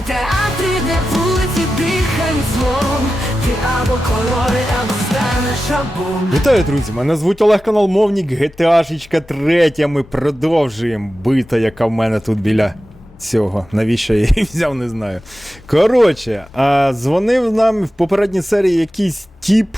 Театри, де вулиці дихають злом Ти або кольори, або станеш або Вітаю, друзі! Мене звуть Олег Канал Мовник, GTAшечка третя. Ми продовжуємо бита, яка в мене тут біля цього. Навіщо я її взяв, не знаю. Коротше, а, дзвонив нам в попередній серії якийсь тіп,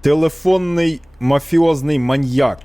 телефонний мафіозний маньяк.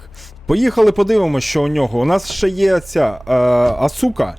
Поїхали, подивимося, що у нього. У нас ще є ця а, Асука.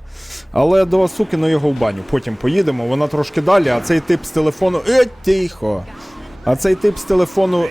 Але до Сукіно його в баню. Потім поїдемо, вона трошки далі, а цей тип з телефону. Е, тихо! А цей тип з телефону.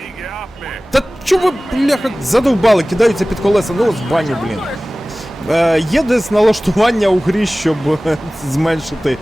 Та чого ви, бляха, задовбали, кидаються під колеса, ну з баню, блін. Е, є десь налаштування у грі, щоб зменшити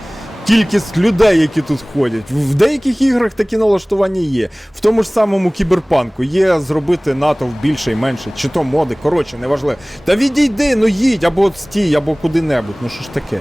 кількість людей, які тут ходять. В деяких іграх такі налаштування є. В тому ж самому кіберпанку є зробити натовп більше і менше, чи то моди, коротше, неважливо. Та відійди, ну їдь, або стій, або куди-небудь, ну що ж таке.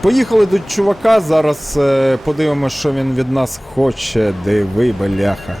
Поїхали до чувака, зараз е, подивимося, що він від нас хоче. Диви, бляха.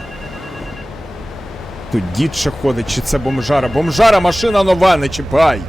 Тут дід ще ходить, чи це бомжара? Бомжара, машина нова, не чіпай.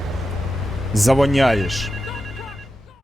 Завоняєш.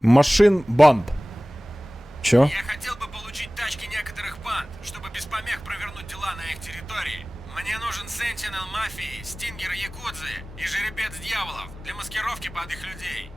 Машин бамп. Чо? Я хотел бы получить тачки некоторых банд, чтобы без помех провернуть дела на их территории. Мне нужен Сентинел мафии, Стингер Якудзы и жеребец дьяволов для маскировки под их людей.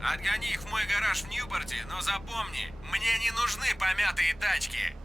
Отгони их в мой гараж в Ньюпорте, но запомни, мне не нужны помятые тачки.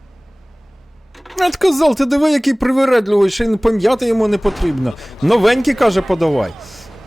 От козел, ти диви, який привередливий, ще й не пам'яти йому не потрібно. Новенький каже, подавай.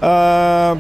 А,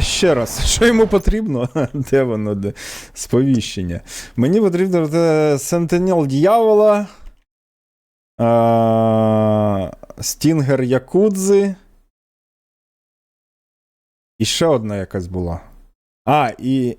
ще раз, що йому потрібно? Де воно? Де? Сповіщення. Мені потрібно е, Сентинел дьявола. А, Стінгер Якудзи. І ще одна якась була. А, і.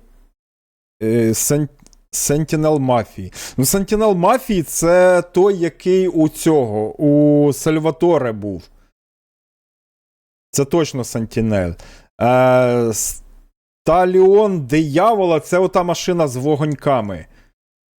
Е, Сен... Sentinel Мафії. Ну, Sentinel Мафії це той, який у цього, у Сальваторе був. Це точно Sentinel. Е, Сталіон Диявола це ота машина з вогоньками.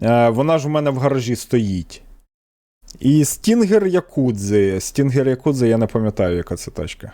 Е, вона ж у мене в гаражі стоїть. І Стінгер Якудзи. Стінгер Якудзи, я не пам'ятаю, яка це тачка.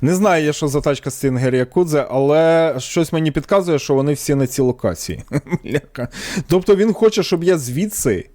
Не знаю що за тачка Стінгер Якудзе, але щось мені підказує, що вони всі на цій локації. Тобто він хоче, щоб я звідси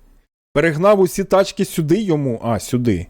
перегнав усі тачки сюди йому. А, сюди.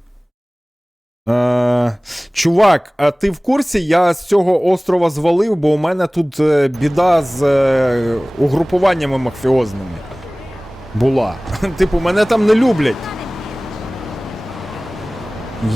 Е, чувак, а ти в курсі, я з цього острова звалив, бо у мене тут е, біда з е, угрупуваннями мафіозними. Була. Типу, мене там не люблять.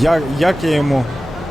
Як, як я йому.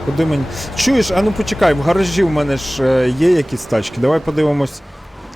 Куди мені. Чуєш, а ну почекай, в гаражі в мене ж є якісь тачки. Давай подивимось,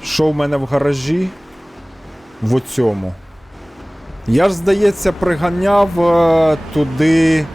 що в мене в гаражі. В оцьому. Я ж, здається, приганяв туди.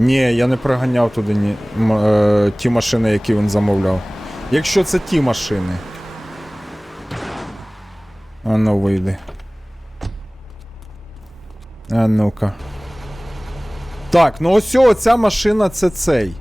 Ні, я не приганяв туди ні, е, ті машини, які він замовляв. Якщо це ті машини. А ну вийди. А ну-ка. Так, ну ось ця машина це цей.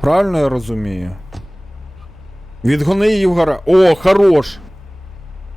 Правильно я розумію? Відгони її в гора. О, хорош!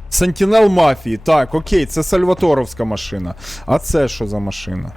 Сентінел мафії. Так, окей, це Сальваторовська машина. А це що за машина?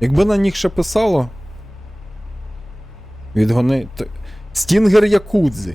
Якби на них ще писало. Відгони. Стінгер Якудзи.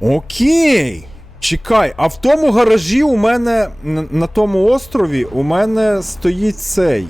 Окей. Чекай, а в тому гаражі у мене на, тому острові у мене стоїть цей.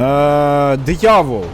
Е, диявол.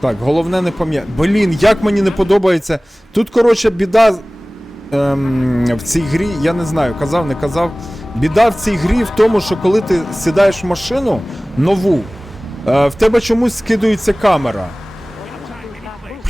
Так, головне не пам'ятаю. Блін, як мені не подобається. Тут, коротше, біда ем, в цій грі, я не знаю, казав, не казав. Біда в цій грі в тому, що коли ти сідаєш в машину нову, е, в тебе чомусь скидується камера.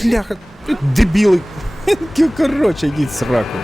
Бляха, дебіли. Коротше, йдіть сраку.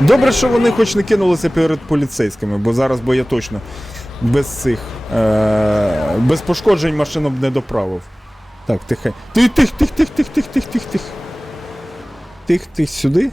Добре, що вони хоч не кинулися перед поліцейськими, бо зараз би я точно без цих. Е- без пошкоджень машину б не доправив. Так, тихай. Тих, тих, тих, тих, тих, тих, тих, тих, тих. Тих, тих, сюди.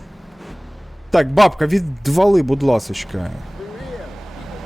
Так, бабка, відвали, будь ласочка.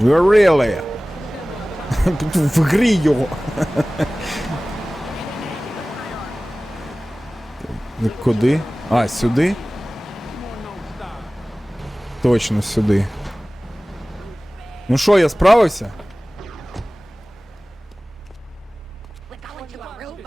Really? В грі його. Куди? А, сюди? Точно сюди. Ну що, я справився?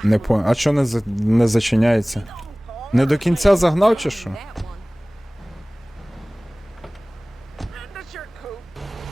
Не по... А що не, за... не зачиняється? Не до кінця загнав чи що?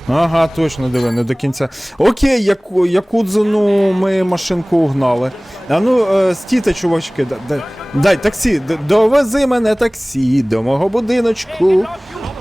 Ага, точно, диви, не до кінця. Окей, яку, якудзину ми машинку угнали. А ну, е, стійте, чувачки, да, да, дай таксі, д- довези мене таксі до мого будиночку.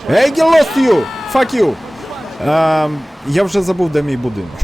Hey, get lost you! Fuck you! Ем, я вже забув, де мій будинок.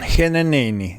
Хененейні.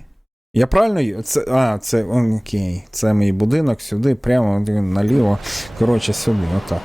Я правильно? Це, а, це окей. Це мій будинок сюди, прямо наліво. Коротше, сюди, отак.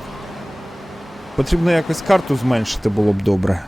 Потрібно якось карту зменшити було б добре.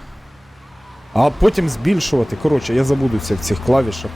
А потім збільшувати. Коротше, я забудуся в цих клавішах.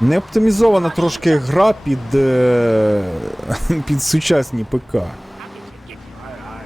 Не оптимізована трошки гра під, е... під сучасні ПК.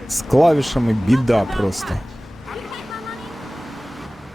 З клавішами біда просто.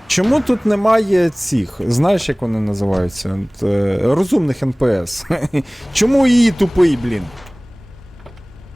Чому тут немає цих? Знаєш, як вони називаються? Е, розумних НПС. Чому її тупий, блін?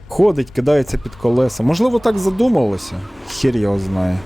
Ходить, кидається під колеса. Можливо, так задумалося. Хер його знає.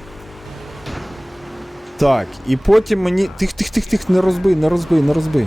Так, і потім мені. Тих, тих, тих, тих, не розбий, не розбий, не розбий.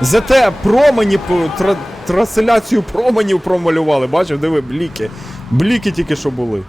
Зате промені, тра, траселяцію променів промалювали. Бачив, диви, бліки. Бліки тільки що були.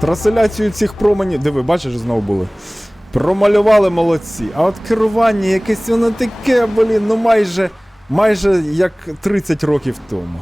Траселяцію цих променів. Диви, бачиш, знову були. Промалювали молодці. А от керування якесь воно таке, блін, ну майже, майже як 30 років тому.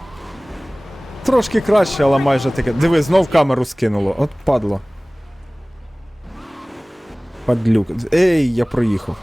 Трошки краще, але майже таке. Диви, знов камеру скинуло. От падло. Падлюк. Ей, я проїхав.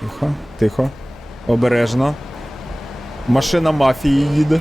Тихо, тихо. Обережно. Машина мафії їде.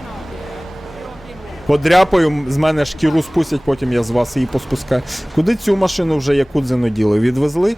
Подряпаю, з мене шкіру спустять, потім я з вас її поспускаю. Куди цю машину вже якудзину діли? Відвезли?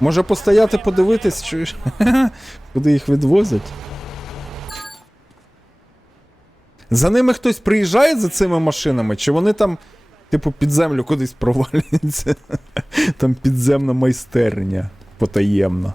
Може постояти, подивитись, чуєш? Куди їх відвозять? За ними хтось приїжджає за цими машинами, чи вони там, типу, під землю кудись провалюються? Там підземна майстерня потаємна.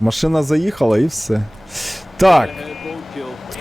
Машина заїхала і все. Так.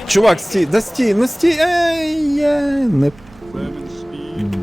Чувак, стій, да стій, ну стій. Ей, я не...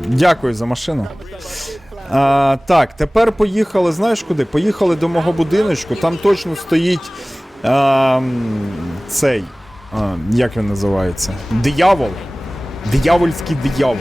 Дякую за машину. А, так, тепер поїхали, знаєш куди? Поїхали до мого будиночку, там точно стоїть а, цей. А, як він називається? Диявол. Диявольський диявол.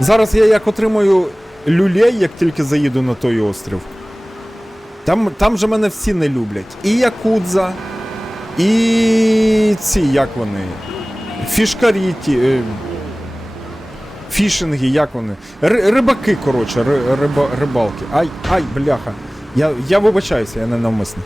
Зараз я як отримую люлей, як тільки заїду на той острів. Там, там же мене всі не люблять. І Якудза, і ці, як вони? Фішкарі ті. Е, фішинги, як вони? Ри- рибаки, коротше, ри- риба, рибалки. Ай, ай, бляха. Я, я вибачаюся, я не навмисно.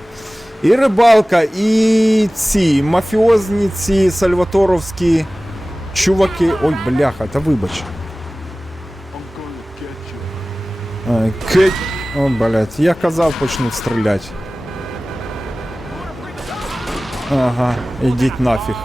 І рибалка, і ці мафіозні, ці сальваторовські чуваки. Ой, бляха, та вибач. Ай, О, блядь, я казав, почнуть стріляти. Ага, ідіть нафіг.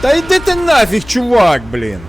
Та йди ти нафіг, чувак, блін.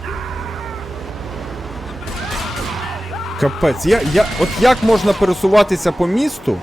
Капець, я, я, от як можна пересуватися по місту,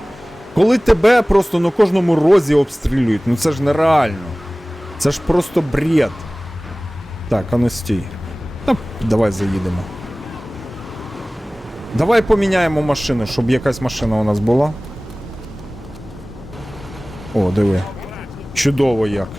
коли тебе просто на кожному розі обстрілюють? Ну це ж нереально. Це ж просто бред. Так, а ну стій. Та, давай заїдемо. Давай поміняємо машину, щоб якась машина у нас була. О, диви. Чудово як.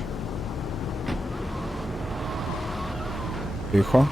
Тихо.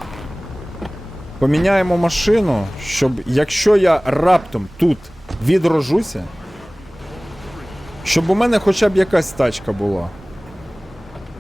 Поміняємо машину, щоб якщо я раптом тут відрожуся, щоб у мене хоча б якась тачка була.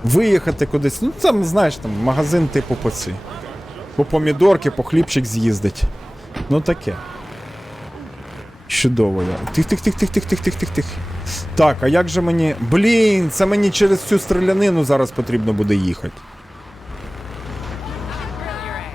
Виїхати кудись. Ну там, знаєш, там магазин типу по ці. По помідорки, по хлібчик з'їздить. Ну таке. Чудово я. Тих, тих, тих, тих, тих, тих, тих, тих, тих. Так, а як же мені. Блін, це мені через цю стрілянину зараз потрібно буде їхати.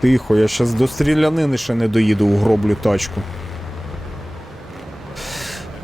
Тихо, я щас до стрілянини ще не доїду, угроблю тачку.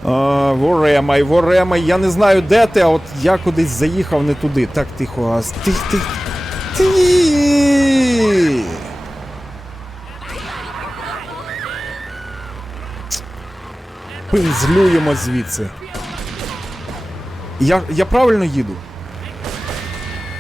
Воремай, Воремай, я не знаю де ти, а от я кудись заїхав не туди. Так, тихо, а с- тих, тих. Ти. Пинзлюємо звідси. Я, я правильно їду?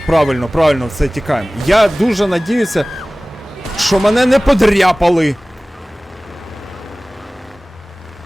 Правильно, правильно, все тікаємо. Я дуже надіюся, що мене не подряпали.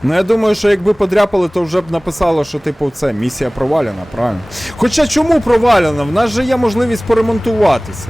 Ну я думаю, що якби подряпали, то вже б написало, що типу це місія провалена, правильно? Хоча чому провалена? В нас же є можливість поремонтуватися.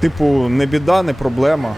Типу, не біда, не проблема.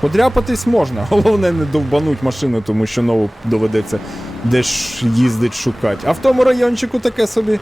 Подряпатись можна, головне не довбануть машину, тому що нову доведеться десь їздить шукати. А в тому райончику таке собі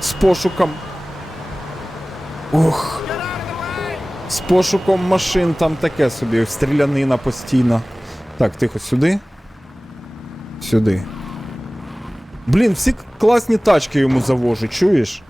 з пошуком. Ох. З пошуком машин там таке собі, стрілянина постійно. Так, тихо, сюди. Сюди. Блін, всі класні тачки йому завожу, чуєш?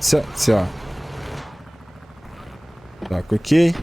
Ця, ця. Так, окей.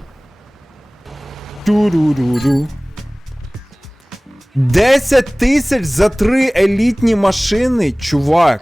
Туруруру. 10 тисяч за три елітні машини, чувак.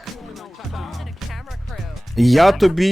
Я тобі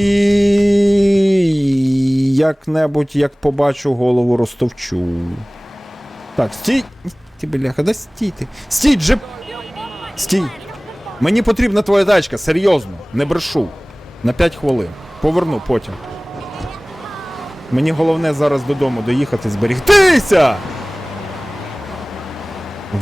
як-небудь, як побачу голову розтовчу. Так, стій. Ти бляха, да стій ти. Стій, джип! Стій. Мені потрібна твоя тачка, серйозно, не брешу. На 5 хвилин. Поверну потім. Мені головне зараз додому доїхати, зберігтися!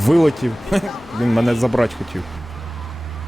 Вилетів. Він мене забрати хотів.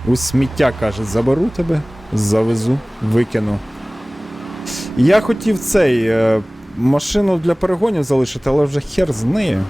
У сміття каже, заберу тебе, завезу, викину. Я хотів цей е, машину для перегонів залишити, але вже хер з нею.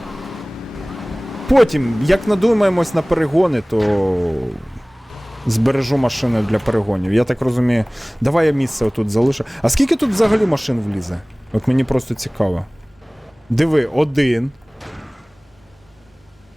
Потім, як надумаємось на перегони, то збережу машину для перегонів. Я так розумію. Давай я місце отут залишу. А скільки тут взагалі машин влізе? От мені просто цікаво. Диви, один.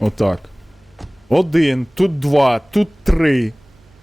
Отак. Один, тут два, тут три.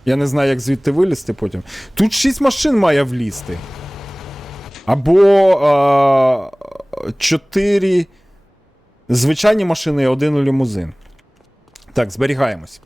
Я не знаю, як звідти вилізти потім. Тут шість машин має влізти. Або а, чотири звичайні машини і один лімузин. Так, зберігаємось.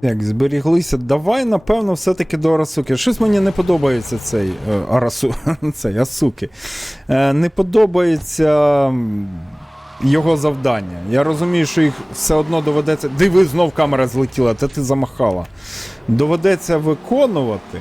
Так, зберіглися. Давай, напевно, все-таки до Арасуки. Щось мені не подобається цей е, Арасу. цей Асуки. Е, не подобається його завдання. Я розумію, що їх все одно доведеться. Диви, знов камера злетіла, та ти замахала. Доведеться виконувати,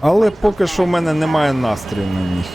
але поки що в мене немає настрою на них.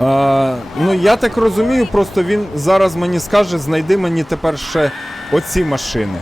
А, ну я так розумію, просто він зараз мені скаже, знайди мені тепер ще оці машини.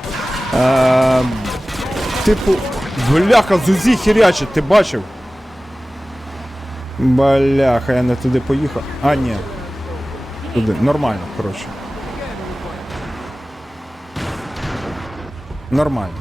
А, типу, бляха, зузі хірячить, ти бачив? Бляха, я не туди поїхав. А, ні. Туди. Нормально, коротше. Нормально.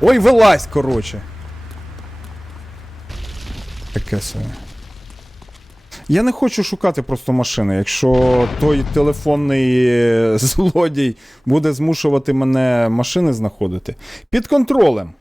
Ой, вилазь, коротше. Таке собі. Я не хочу шукати просто машини. Якщо той телефонний е, злодій буде змушувати мене машини знаходити. Під контролем.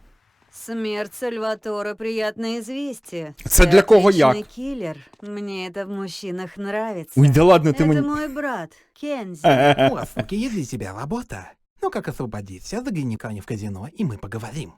Смерть Сальватора – приятное известие. Це Ты для кого як? киллер. Мне это в мужчинах нравится. Ой, да ладно, ти это мені. мой брат, Кензи. Асуки есть для тебя работа. Ну как освободиться, загляни ко мне в казино, и мы поговорим.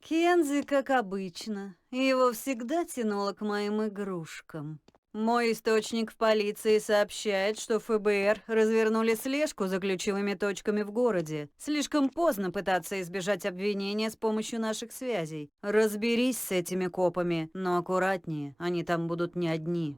Кензи, как обычно. Его всегда тянуло к моим игрушкам. Мой источник в полиции сообщает, что ФБР развернули слежку за ключевыми точками в городе. Слишком поздно пытаться избежать обвинения с помощью наших связей. Разберись с этими копами, но аккуратнее, они там будут не одни.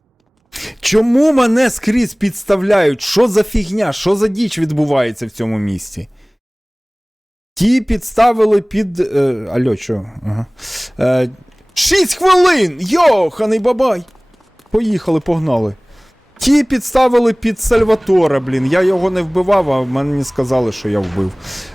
Чому мене скрізь підставляють? Що за фігня? Що за діч відбувається в цьому місті? Ті підставили під. Е, алло, що? Ага. Е, шість хвилин! Йоханий бабай! Поїхали, погнали. Ті підставили під Сальватора, блін. Я його не вбивав, а мені сказали, що я вбив.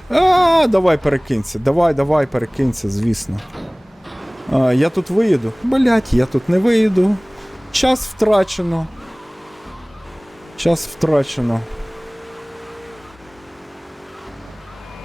А, давай перекинься, давай, давай, перекинься, звісно. А, я тут виїду. Блять, я тут не виїду. Час втрачено. Час втрачено.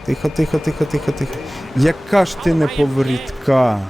Тихо, тихо, тихо, тихо, тихо. Яка ж ти неповорітка.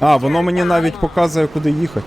А, воно мені навіть показує, куди їхати.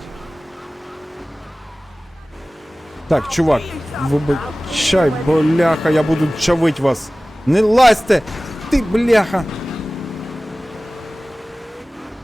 Так, чувак, вибачай, бляха, я буду чавить вас. Не лазьте! Ти, бляха!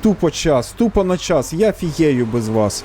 Тупо час, тупо на час, я фігею без вас.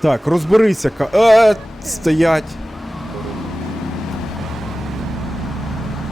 Так, розберися, ка. Е, стоять.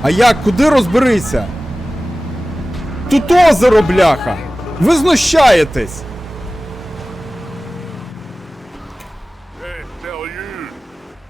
А як, куди розберися? Тут озеро, бляха! Ви знущаєтесь!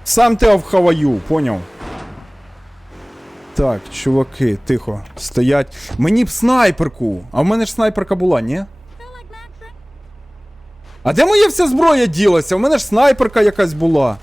Сам ти авхаваю, поняв? Так, чуваки, тихо, стоять. Мені б снайперку! А в мене ж снайперка була, ні? А де моя вся зброя ділася? У мене ж снайперка якась була.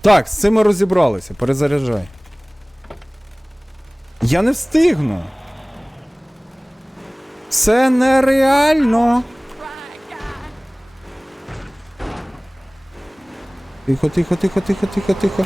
Так, з цим ми розібралися. Перезаряджай. Я не встигну. Це нереально. Тихо, тихо, тихо, тихо, тихо, тихо.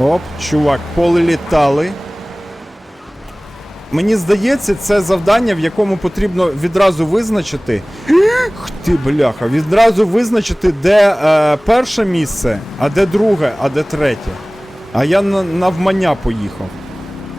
Оп, чувак, полетіли. Мені здається, це завдання, в якому потрібно відразу визначити. Х ти бляха, відразу визначити, де е, перше місце, а де друге, а де третє. А я на, навмання поїхав.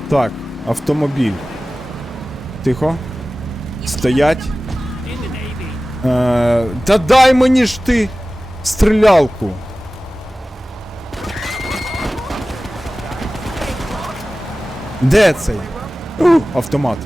Так, автомобіль. Тихо. Стоять. Е, та дай мені ж ти стрілялку. Де цей? Автомат.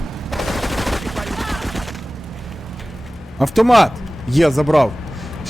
Автомат! Є, забрав.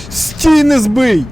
Стій, не збий!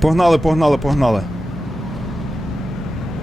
Погнали, погнали, погнали.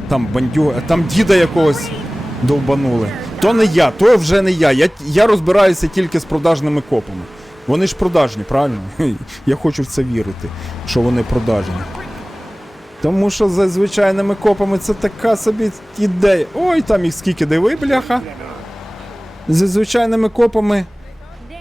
Там бандю... Там діда якогось довбанули. То не я, то вже не я. Я, я розбираюся тільки з продажними копами. Вони ж продажні, правильно? Я хочу в це вірити, що вони продажні. Тому що за звичайними копами це така собі ідея. Ой, там їх скільки диви, бляха. За звичайними копами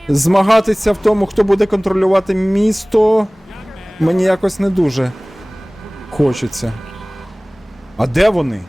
змагатися в тому, хто буде контролювати місто. Мені якось не дуже хочеться. А де вони?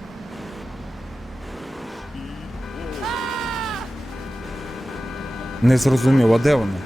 Не зрозумів, а де вони?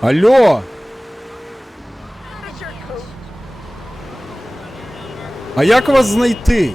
Алло! А як вас знайти?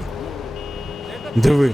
Диви.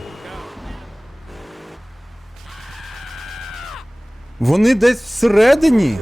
Вони десь всередині?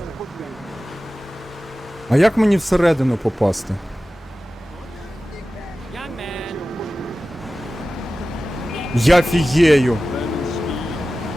А як мені всередину попасти? Я фігею.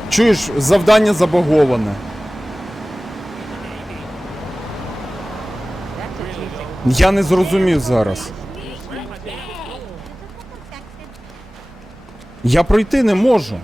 Чуєш, завдання забаговане. Я не зрозумів зараз. Я пройти не можу.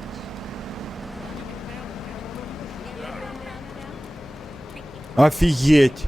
Офігеть.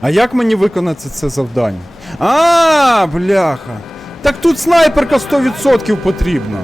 А як мені виконати це завдання? А, бляха. Так тут снайперка 100% потрібна.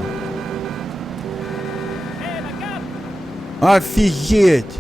Офігеть.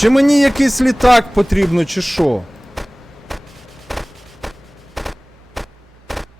Чи мені якийсь літак потрібно, чи що?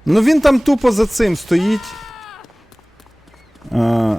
Ну він там тупо за цим стоїть. А...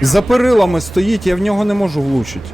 За перилами стоїть, я в нього не можу влучити.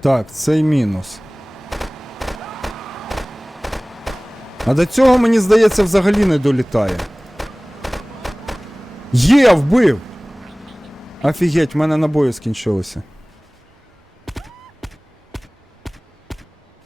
Так, цей мінус. А до цього, мені здається, взагалі не долітає. Є, вбив! Офігеть, в мене набої скінчилися.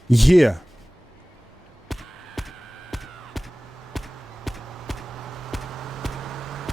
Є.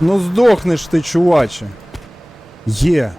Ну здохнеш ти, чуваче. Є.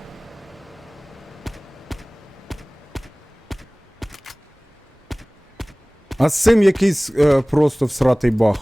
А з цим якийсь е, просто всратий бах.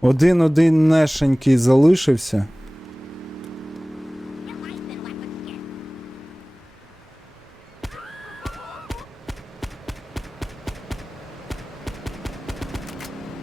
Один один нешенький залишився.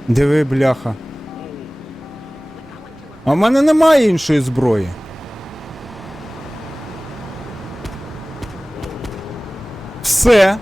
Диви, бляха. А в мене немає іншої зброї. Все.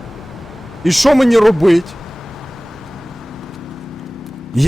І що мені робить?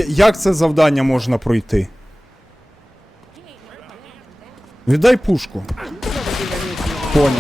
Як це завдання можна пройти? Віддай пушку. Понял.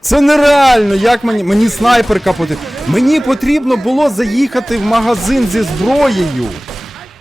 Це нереально, як мені. Мені снайперка потрібна. Мені потрібно було заїхати в магазин зі зброєю.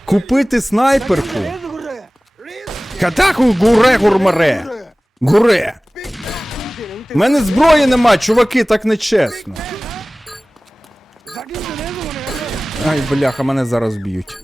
Купити снайперку. Катаху гуре гурмаре. Гуре. У мене зброї нема, чуваки, так не чесно. Ай, бляха, мене зараз б'ють.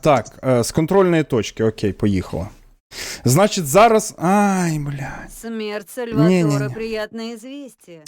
Так, е, з контрольної точки, окей, поїхало. Значить, зараз. Ай, блядь. Смерть. Сальватора — приятное известие.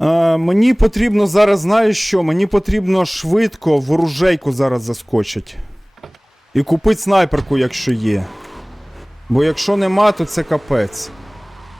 Е, мені потрібно зараз, знаєш що? Мені потрібно швидко в оружейку зараз заскочить. І купити снайперку, якщо є. Бо якщо нема, то це капець.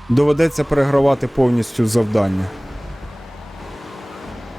Доведеться перегравати повністю завдання.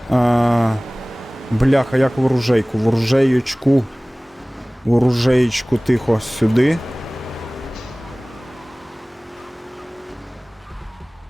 А, бляха, як в оружейку? В оружеєчку. В оружеєчку тихо сюди.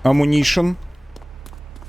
Амунішн.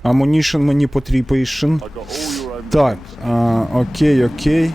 Амунішн мені потрібен. Так, а, окей, окей.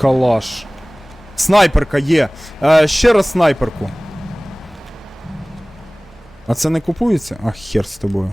Калаш. Снайперка є. Е, ще раз снайперку. А це не купується? А хер з тобою.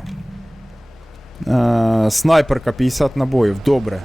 Е, снайперка 50 набоїв. Добре.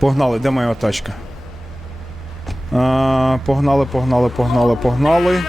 Погнали, де моя тачка? Е, погнали, погнали, погнали, погнали.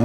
Е,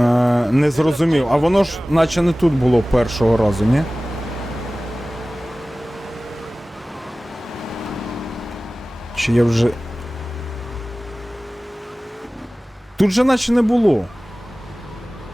не зрозумів. А воно ж наче не тут було першого разу, ні? Чи я вже. Тут же наче не було.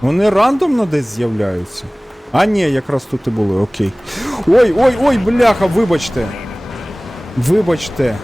Вони рандомно десь з'являються. А ні, якраз тут і були, окей. Ой, ой, ой, бляха, вибачте. Вибачте.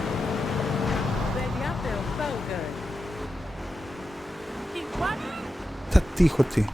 Та тихо ти.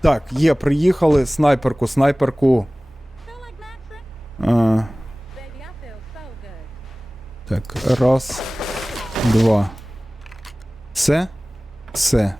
Так, є, приїхали. Снайперку, снайперку. А, так, раз, два. Все? Все.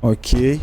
Окей.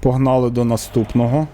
Погнали до наступного.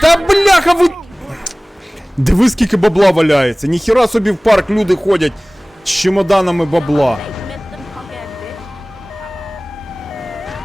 Та бляха ви. Диви, скільки бабла валяється. Ніхіра собі в парк люди ходять з чемоданами бабла.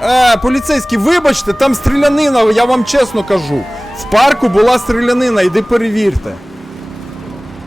Е, поліцейські, вибачте, там стрілянина, я вам чесно кажу. В парку була стрілянина, іди перевірте.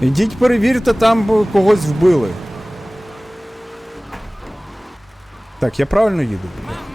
Ідіть перевірте, там когось вбили. Так, я правильно їду?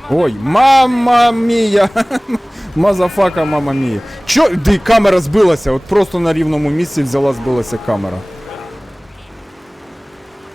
Ой, мама мія! Мазафака, мама мія. Чо? Ди, камера збилася, от просто на рівному місці взяла, збилася камера.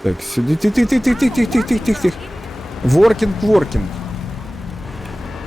Так, сюди. Тих, тих, тих, тих, тих, тих, тих, тих, тих. Воркінг, воркінг.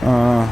А...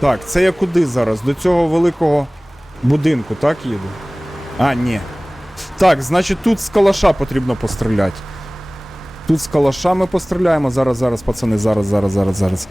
Так, це я куди зараз? До цього великого будинку, так їду? А, ні. Так, значить тут з калаша потрібно постріляти. Тут з калаша ми постріляємо. Зараз, зараз, пацани, зараз, зараз, зараз, зараз.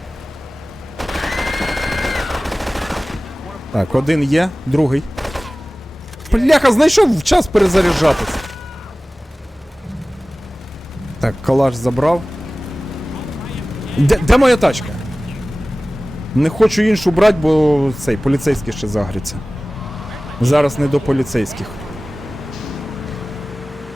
Так, один є, другий. Бляха, знайшов час перезаряджатись. Так, калаш забрав. Де, де моя тачка? Не хочу іншу брати, бо цей поліцейський ще загріться. Зараз не до поліцейських.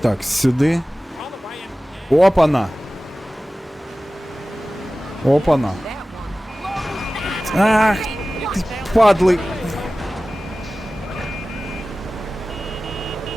Так, сюди. Опана. Опана. Ах, ти падли.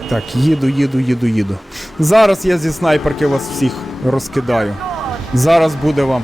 Так, їду, їду, їду, їду. Зараз я зі снайперки вас всіх розкидаю. Зараз буде вам.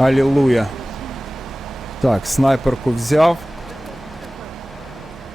Алілуя. Так, снайперку взяв.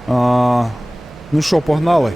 А, ну що, погнали?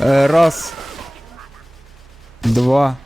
Е, Раз. Два.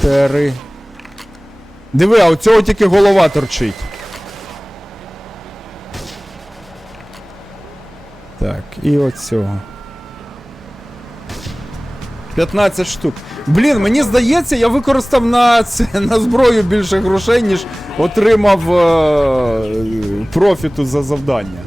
Три. Диви, а у цього тільки голова торчить. Так, і оцього. 15 штук. Блін, мені здається, я використав на це на зброю більше грошей, ніж отримав е, профіту за завдання.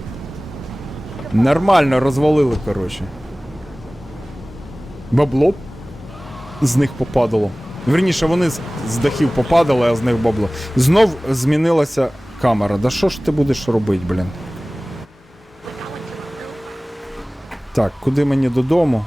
Нормально розвалили, коротше. Бабло з них попадало. Верніше, вони з, з дахів попадали, а з них бабло. Знов змінилася камера. Да що ж ти будеш робити, блін? Так, куди мені додому?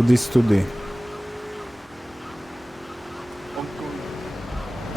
Кудись туди.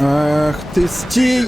Ах, ти стій!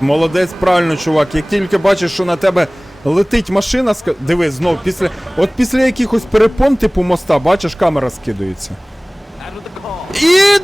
Молодець, правильно, чувак. Як тільки бачиш, що на тебе летить машина, ска... дивись, знов після. От після якихось перепон типу моста, бачиш, камера скидується. І.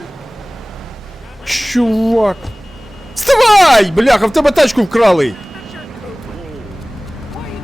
Чувак. Вставай! Бляха, в тебе тачку вкрали!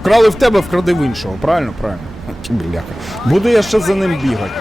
Вкрали в тебе, вкради в іншого, правильно? Правильно. Бляха. Буду я ще за ним бігати.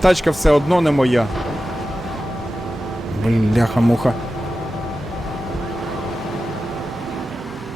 Тачка все одно не моя. Бляха, муха.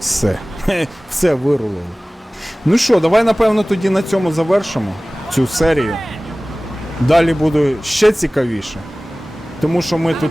Все. Все вирулили. Ну що, давай напевно тоді на цьому завершимо цю серію. Далі буде ще цікавіше. Тому що ми тут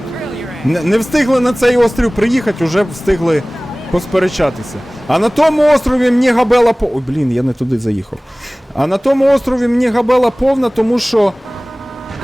не встигли на цей острів приїхати, вже встигли посперечатися. А на тому острові мені габела по. Ой, блін, я не туди заїхав. А на тому острові мені габела повна, тому що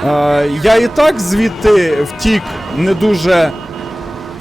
е, я і так звідти втік не дуже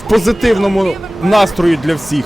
в позитивному настрої для всіх.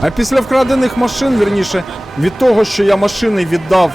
А після вкрадених машин, верніше, від того, що я машини віддав.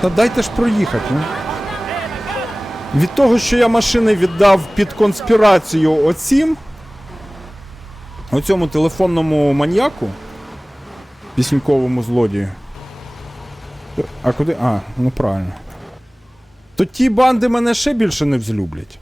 Та дайте ж проїхати, ну. Від того, що я машини віддав під конспірацію оцім, оцьому телефонному маньяку, пісеньковому злодію. А куди? А, ну правильно. То ті банди мене ще більше не взлюблять.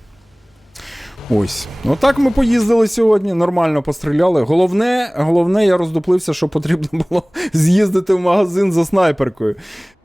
Ось. Отак ми поїздили сьогодні, нормально постріляли. Головне, головне, я роздуплився, що потрібно було з'їздити в магазин за снайперкою.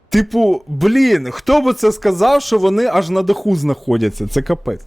Типу, блін, хто би це сказав, що вони аж на даху знаходяться? Це капець.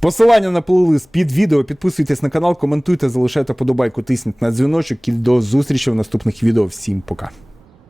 Посилання на плейлист під відео. Підписуйтесь на канал, коментуйте, залишайте подобайку, тисніть на дзвіночок і до зустрічі в наступних відео. Всім пока.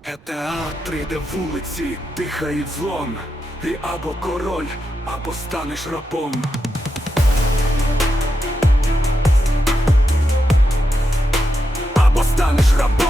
GTA 3D вулиці, дихає злом. Ти або король, або станеш рабом. Або станеш рабом.